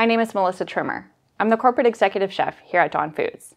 My name is Melissa Trimmer. I'm the corporate executive chef here at Dawn Foods.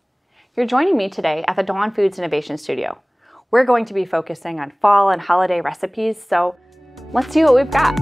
You're joining me today at the Dawn Foods Innovation Studio. We're going to be focusing on fall and holiday recipes, so let's see what we've got.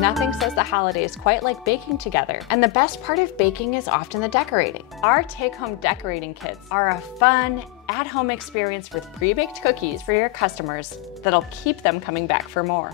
Nothing says the holidays quite like baking together. And the best part of baking is often the decorating. Our take-home decorating kits are a fun, at-home experience with pre-baked cookies for your customers that'll keep them coming back for more.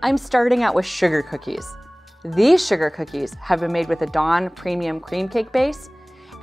I'm starting out with sugar cookies. These sugar cookies have been made with a Dawn Premium Cream Cake base.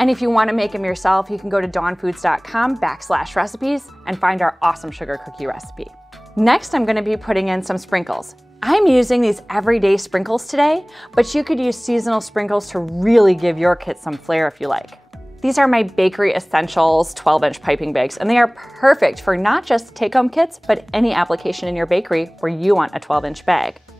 And if you want to make them yourself, you can go to dawnfoods.com backslash recipes and find our awesome sugar cookie recipe. Next, I'm going to be putting in some sprinkles. I'm using these everyday sprinkles today, but you could use seasonal sprinkles to really give your kit some flair if you like. These are my Bakery Essentials 12-inch piping bags, and they are perfect for not just take-home kits, but any application in your bakery where you want a 12-inch bag.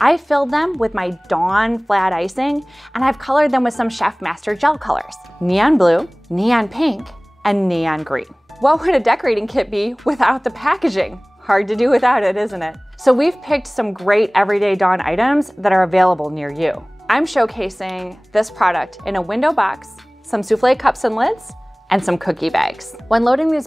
I filled them with my Dawn flat icing, and I've colored them with some Chefmaster gel colors, neon blue, neon pink, and neon green. What would a decorating kit be without the packaging? Hard to do without it, isn't it? So we've picked some great everyday Dawn items that are available near you. I'm showcasing this product in a window box some souffle cups and lids, and some cookie bags. When loading these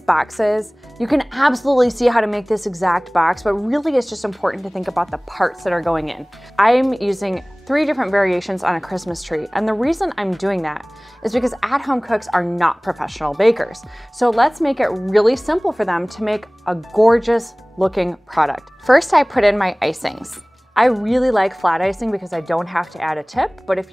boxes, you can absolutely see how to make this exact box, but really it's just important to think about the parts that are going in. I'm using three different variations on a Christmas tree, and the reason I'm doing that is because at-home cooks are not professional bakers. So let's make it really simple for them to make a gorgeous looking product. First, I put in my icings. I really like flat icing because I don't have to add a tip, but if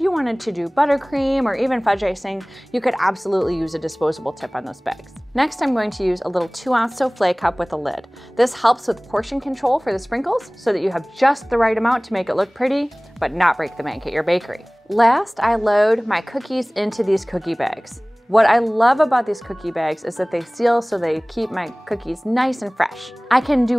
you wanted to do buttercream or even fudge icing, you could absolutely use a disposable tip on those bags. Next, I'm going to use a little two ounce souffle cup with a lid. This helps with portion control for the sprinkles so that you have just the right amount to make it look pretty, but not break the bank at your bakery. Last, I load my cookies into these cookie bags. What I love about these cookie bags is that they seal so they keep my cookies nice and fresh. I can do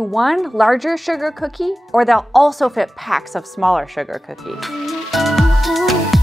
one larger sugar cookie or they'll also fit packs of smaller sugar cookies.